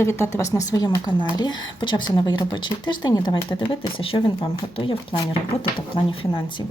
Рада вітати вас на своєму каналі. Почався новий робочий тиждень. і Давайте дивитися, що він вам готує в плані роботи та в плані фінансів.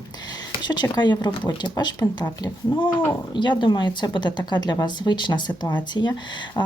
Що чекає в роботі? Паш Пентаклів. Ну, я думаю, це буде така для вас звична ситуація,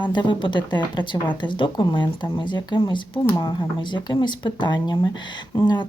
де ви будете працювати з документами, з якимись бумагами, з якимись питаннями.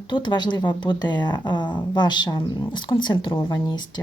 Тут важлива буде ваша сконцентрованість.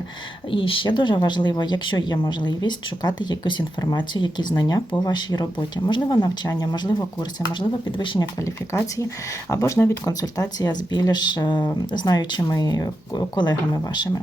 І ще дуже важливо, якщо є можливість, шукати якусь інформацію, якісь знання по вашій роботі. Можливо, навчання, можливо, курси, можливо, підвищення кваліфікації, або ж навіть консультація з більш е, знаючими колегами вашими.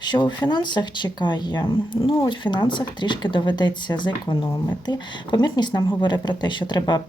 Що у фінансах чекає? Ну, у фінансах трішки доведеться зекономити. Помірність нам говорить про те, що треба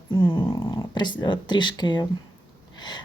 трішки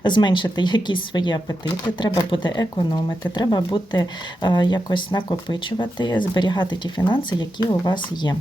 зменшити якісь свої апетити, треба буде економити, треба буде е, якось накопичувати, зберігати ті фінанси, які у вас є.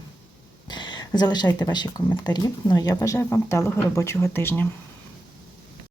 Залишайте ваші коментарі. Ну а я бажаю вам вдалого робочого тижня.